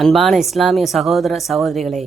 அன்பான இஸ்லாமிய சகோதர சகோதரிகளே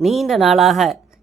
நீண்ட நாளாக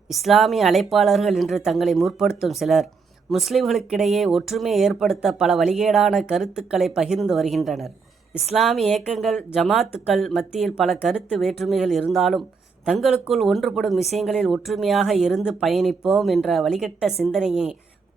இஸ்லாமிய அழைப்பாளர்கள் என்று தங்களை முற்படுத்தும் சிலர் முஸ்லிம்களுக்கிடையே ஒற்றுமையை ஏற்படுத்த பல வழிகேடான கருத்துக்களை பகிர்ந்து வருகின்றனர். இஸ்லாமிய இயக்கங்கள் ஜமாத்துக்கள் மத்தியில் பல கருத்து வேற்றுமைகள் இருந்தாலும் தங்களுக்குள் ஒன்றுபடும் விஷயங்களில் ஒற்றுமையாக இருந்து பயணிப்போம் என்ற வழிகட்ட சிந்தனையை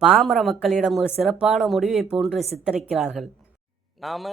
பாமர மக்களிடம் ஒரு சிறப்பான முடிவை போன்று சித்தரிக்கிறார்கள். நாம்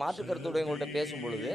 மாற்று கருத்துடையவங்கள்ட்ட பேசும் பொழுது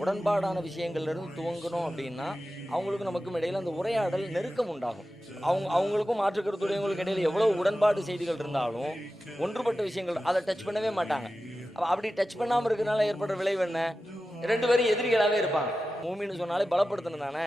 உடன்பாடான விஷயங்கள்லேருந்து துவங்கணும் அப்படின்னா அவங்களுக்கும் நமக்கும் இடையில் அந்த உரையாடல் நெருக்கம் உண்டாகும். அவங்க அவங்களுக்கும் மாற்று கருத்துடையவங்களுக்கு இடையில் எவ்வளோ உடன்பாடு செய்திகள் இருந்தாலும் ஒன்றுபட்ட விஷயங்கள் அதை டச் பண்ணவே மாட்டாங்க. அப்படி டச் பண்ணாமல் இருக்கிறனால ஏற்படுற விளைவு என்ன? ரெண்டு பேரும் எதிரிகளாகவே இருப்பாங்க. மூமின்னு சொன்னாலே பலப்படுத்தணும் தானே?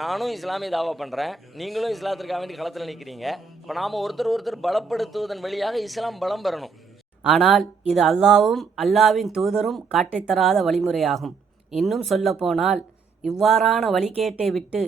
நானும் இஸ்லாமிய தாவா பண்ணுறேன் நீங்களும் இஸ்லாத்திற்காக வேண்டி களத்தில் நிற்கிறீங்க இப்போ நாம் ஒருத்தர் ஒருத்தர் பலப்படுத்துவதன் வழியாக இஸ்லாம் பலம் பெறணும். ஆனால் இது அல்லாவும் அல்லாவின் தூதரும் காட்டித்தராத வழிமுறையாகும். இன்னும் சொல்லப்போனால் இவ்வாறான வழிகேட்டை விட்டு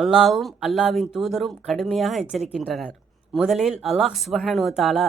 அல்லாவும் அல்லாவின் தூதரும் கடுமையாக எச்சரிக்கின்றனர். முதலில் அல்லாஹ் சுபஹானு தாலா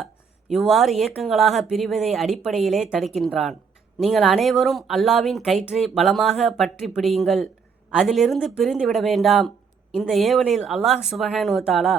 இவ்வாறு இயக்கங்களாக பிரிவதை அடிப்படையிலே தடுக்கின்றான். நீங்கள் அனைவரும் அல்லாவின் கயிற்றை பலமாக பற்றி பிடியுங்கள். அதிலிருந்து பிரிந்து விட வேண்டாம். இந்த ஏவலில் அல்லாஹ் சுபஹானுவத்தாலா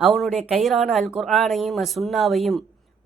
அவனுடைய கயிறான அல் குர்ஆனையும் சுன்னாவையும்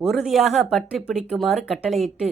உறுதியாக பற்றி பிடிக்குமாறு கட்டளையிட்டு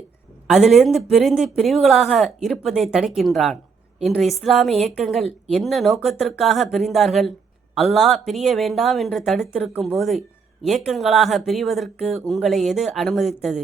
அதிலிருந்து பிரிந்து பிரிவுகளாக இருப்பதை தடுக்கின்றான். இன்று இஸ்லாமிய இயக்கங்கள் என்ன நோக்கத்திற்காக பிரிந்தார்கள்? அல்லாஹ் பிரிய வேண்டாம் என்று தடுத்திருக்கும் போது இயக்கங்களாக பிரிவதற்கு உங்களை எது அனுமதித்தது?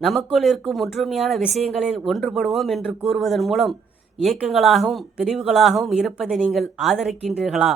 நமக்குள் இருக்கும் ஒற்றுமையான விஷயங்களில் ஒன்றுபடுவோம் என்று கூறுவதன் மூலம் இயக்கங்களாகவும் பிரிவுகளாகவும் இருப்பதை நீங்கள் ஆதரிக்கின்றீர்களா?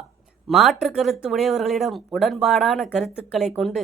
மாற்று கருத்து உடையவர்களிடம் உடன்பாடான கருத்துக்களை கொண்டு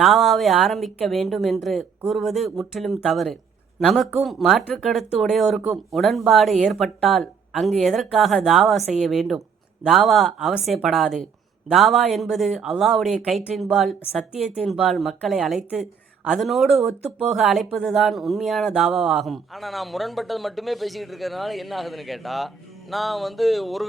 தாவாவை ஆரம்பிக்க வேண்டும் என்று கூறுவது முற்றிலும் தவறு. நமக்கும் மாற்று உடையோருக்கும் உடன்பாடு ஏற்பட்டால் அங்கு எதற்காக தாவா செய்ய வேண்டும்? தாவா அவசியப்படாது. தாவா என்பது அல்லாஹ்வுடைய கயிற்றின்பால் சத்தியத்தின்பால் மக்களை அழைத்து அதனோடு ஒத்துப்போக அழைப்பதுதான் உண்மையான தாவாவாகும். ஆனால் நான் முரண்பட்டது மட்டுமே பேசிக்கிட்டு இருக்கிறதுனால என்ன ஆகுதுன்னு கேட்டால் நான் வந்து ஒரு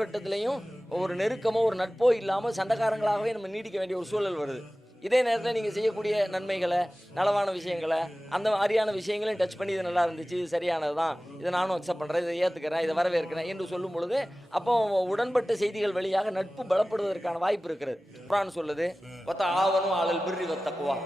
கட்டத்துலேயும் ஒரு நெருக்கமோ ஒரு நட்போ இல்லாமல் சண்டைக்காரங்களாகவே நம்ம நீடிக்க வேண்டிய ஒரு சூழல் வருது. இதே நேரத்தில் நீங்கள் செய்யக்கூடிய நன்மைகளை நலவான விஷயங்களை அந்த மாதிரியான விஷயங்களையும் டச் பண்ணி இது நல்லா இருந்துச்சு இது சரியானது தான் இதை நானும் அக்செப்ட் பண்ணுறேன் இதை ஏற்றுக்கிறேன் இதை வரவேற்கிறேன் என்று சொல்லும் பொழுது அப்போ உடன்பட்ட செய்திகள் வழியாக நட்பு பலப்படுவதற்கான வாய்ப்பு இருக்கிறது. குரான் சொல்லுது ஒத்த ஆவணும் ஆளல் பிரி வத்தக்குவா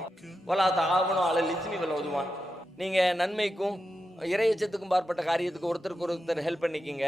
ஒலாத்த ஆவணும் ஆளல் இச்சினி வல்ல உதுவான் நீங்கள் நன்மைக்கும் இறையச்சத்துக்கும் பார்ப்பட்ட காரியத்துக்கு ஒருத்தருக்கு ஒருத்தர் ஹெல்ப் பண்ணிக்கிங்க.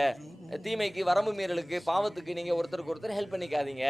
தீமைக்கு வரம்பு மீறலுக்கு பாவத்துக்கு நீங்கள் ஒருத்தருக்கு ஒருத்தர் ஹெல்ப் பண்ணிக்காதீங்க.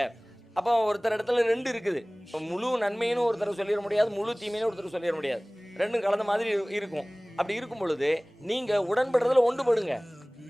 அப்போ ஒருத்தர் இடத்துல ரெண்டு இருக்குது. இப்போ முழு நன்மைன்னு ஒருத்தர் சொல்லிட முடியாது முழு தீமைன்னு ஒருத்தர் சொல்லிட முடியாது. ரெண்டும் கலந்த மாதிரி இருக்கும். அப்படி இருக்கும் பொழுது நீங்கள் உடன்படுறதுல ஒன்றுபடுங்க.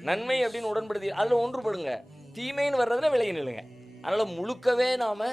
நன்மை அப்படின்னு உடன்படுத்தி அதில் ஒன்றுபடுங்க. தீமைன்னு வர்றதுல விலகி நில்லுங்க. அதனால் முழுக்கவே நாம்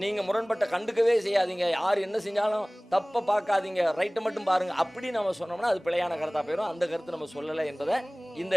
நீங்கள் முரண்பட்ட கண்டுக்கவே செய்யாதீங்க. யார் என்ன செஞ்சாலும் தப்பை பார்க்காதீங்க. ரைட்டை மட்டும் பாருங்க. அப்படி நம்ம சொன்னோம்னா அது பிழையான கருத்தாக போயிடும் அந்த கருத்து நம்ம சொல்லலை என்பதை இந்த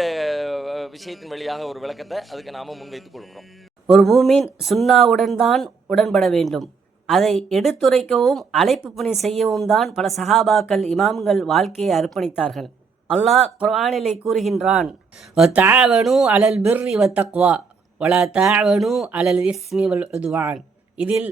விஷயத்தின் வழியாக ஒரு விளக்கத்தை அதுக்கு நாம் முன்வைத்துக் கொள்கிறோம். ஒரு மூமின் சுன்னாவுடன் தான் உடன்பட வேண்டும். அதை எடுத்துரைக்கவும் அழைப்பு பணி செய்யவும் தான் பல சஹாபாக்கள் இமாம்கள் வாழ்க்கையை அர்ப்பணித்தார்கள். அல்லாஹ் குர்ஆனிலே கூறுகின்றான் தாவனு அலல் பிர்ரி வ தக்வா வலா தாவனு அலல் இஸ்மி வல் உதுவான் இதில்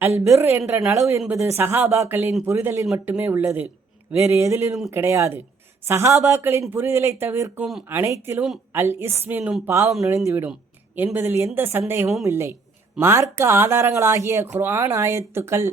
அல் பிர் என்ற நலவு என்பது சஹாபாக்களின் புரிதலில் மட்டுமே உள்ளது வேறு எதிலும் கிடையாது. சஹாபாக்களின் புரிதலை தவிர்க்கும் அனைத்திலும் அல் இஸ்மினும் பாவம் நுழைந்துவிடும் என்பதில் எந்த சந்தேகமும் இல்லை. மார்க்க ஆதாரங்களாகிய குர்ஆன் ஆயத்துக்கள்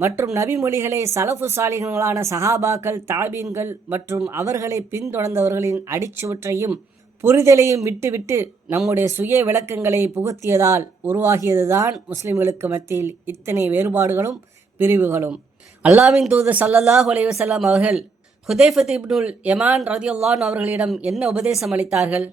மற்றும் நபிமொழிகளை சலஃபு சாலிகங்களான சஹாபாக்கள் தாபீன்கள் மற்றும் அவர்களை பின்தொடர்ந்தவர்களின் அடிச்சுவற்றையும் புரிதலையும் விட்டுவிட்டு நம்முடைய சுய விளக்கங்களை புகுத்தியதால் உருவாகியதுதான் முஸ்லிம்களுக்கு மத்தியில் இத்தனை வேறுபாடுகளும் பிரிவுகளும். அல்லாவின் தூது சல்லல்லாஹ் அலைவசல்லாம் அவர்கள் ஹுதைஃபத் இப்னுல் யமான் ரதியுல்லான் அவர்களிடம் என்ன உபதேசம் அளித்தார்கள்?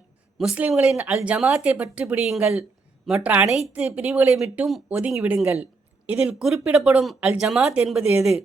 முஸ்லிம்களின் அல் ஜமாத்தை பற்றி பிடியுங்கள். மற்ற அனைத்து பிரிவுகளை விட்டும் ஒதுங்கிவிடுங்கள். இதில் குறிப்பிடப்படும் அல் ஜமாத் என்பது எது?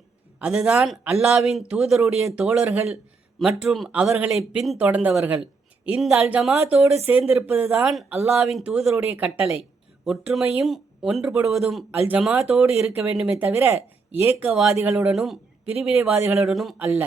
அதுதான் அல்லாவின் தூதருடைய தோழர்கள் மற்றும் அவர்களை பின்தொடர்ந்தவர்கள் இந்த அல் ஜமாத்தோடு சேர்ந்திருப்பதுதான் அல்லாவின் தூதருடைய கட்டளை. ஒற்றுமையும் ஒன்றுபடுவதும் அல் ஜமாத்தோடு இருக்க வேண்டுமே தவிர இயக்கவாதிகளுடனும் பிரிவினைவாதிகளுடனும் அல்ல.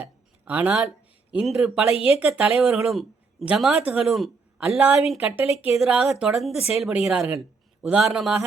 ஆனால் இன்று பல இயக்க தலைவர்களும் ஜமாத்துகளும் அல்லாவின் கட்டளைக்கு எதிராக தொடர்ந்து செயல்படுகிறார்கள். உதாரணமாக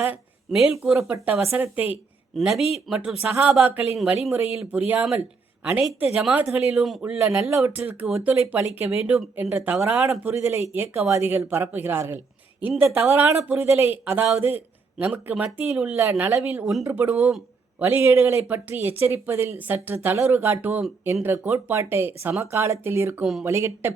மேல் கூறப்பட்ட வசனத்தை நபி மற்றும் சஹாபாக்களின் வழிமுறையில் புரியாமல் அனைத்து ஜமாத்களிலும் உள்ள நல்லவற்றிற்கு ஒத்துழைப்பு அளிக்க வேண்டும் என்ற தவறான புரிதலை இயக்கவாதிகள் பரப்புகிறார்கள். இந்த தவறான புரிதலை அதாவது நமக்கு மத்தியில் உள்ள நலவில் ஒன்றுபடுவோம் வழிகேடுகளை பற்றி எச்சரிப்பதில் சற்று தளர்வு காட்டுவோம் என்ற கோட்பாட்டை சமகாலத்தில் இருக்கும் வழிகட்ட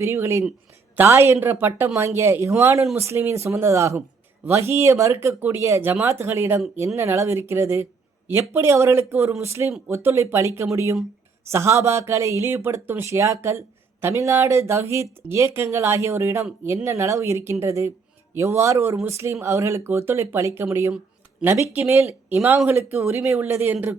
பிரிவுகளின் தாய் என்ற பட்டம் வாங்கிய இஹ்வானுல் முஸ்லிமின் சுமந்ததாகும். வகியை மறுக்கக்கூடிய ஜமாத்துகளிடம் என்ன நலவு இருக்கிறது எப்படி அவர்களுக்கு ஒரு முஸ்லீம் ஒத்துழைப்பு அளிக்க முடியும்? சஹாபாக்களை இழிவுபடுத்தும் ஷியாக்கள் தமிழ்நாடு தவ்ஹீத் இயக்கங்கள் ஆகியோரிடம் என்ன நலவு இருக்கின்றது? எவ்வாறு ஒரு முஸ்லீம் அவர்களுக்கு ஒத்துழைப்பு அளிக்க முடியும்? நபிக்கு மேல் இமாம்களுக்கு உரிமை உள்ளது என்று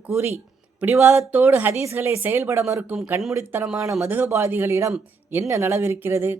கூறி பிடிவாதத்தோடு ஹதீஸ்களை செயல்பட மறுக்கும் கண்முடித்தனமான மதுகபாதிகளிடம் என்ன நலவிருக்கிறது?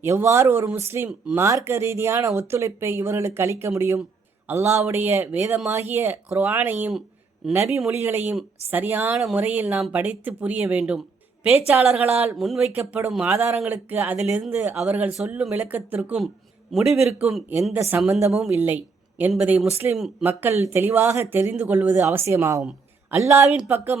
எவ்வாறு ஒரு முஸ்லிம் மார்க்க ரீதியான ஒத்துழைப்பை இவர்களுக்கு அளிக்க முடியும்? அல்லாஹ்வுடைய வேதமாகிய குர்ஆனையும் நபி மொழிகளையும் சரியான முறையில் நாம் படித்து புரிய வேண்டும். பேச்சாளர்களால் முன்வைக்கப்படும் ஆதாரங்களுக்கு அதிலிருந்து அவர்கள் சொல்லும் விளக்கத்திற்கும் முடிவிற்கும் எந்த சம்பந்தமும் இல்லை என்பதை முஸ்லிம் மக்கள் தெளிவாக தெரிந்து கொள்வது அவசியமாகும். அல்லாவின் பக்கம்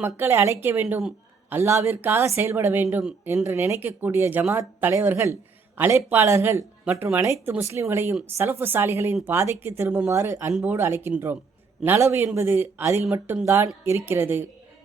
மக்களை அழைக்க வேண்டும் அல்லாவிற்காக செயல்பட வேண்டும் என்று நினைக்கக்கூடிய ஜமாத் தலைவர்கள் அழைப்பாளர்கள் மற்றும் அனைத்து முஸ்லிம்களையும் சலஃபு சாலிகளின் பாதைக்கு திரும்புமாறு அன்போடு அழைக்கின்றோம். நலவு என்பது அதில் மட்டும்தான் இருக்கிறது.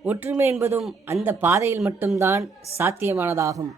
ஒற்றுமை என்பதும் அந்த பாதையில் மட்டும்தான் சாத்தியமானதாகும்.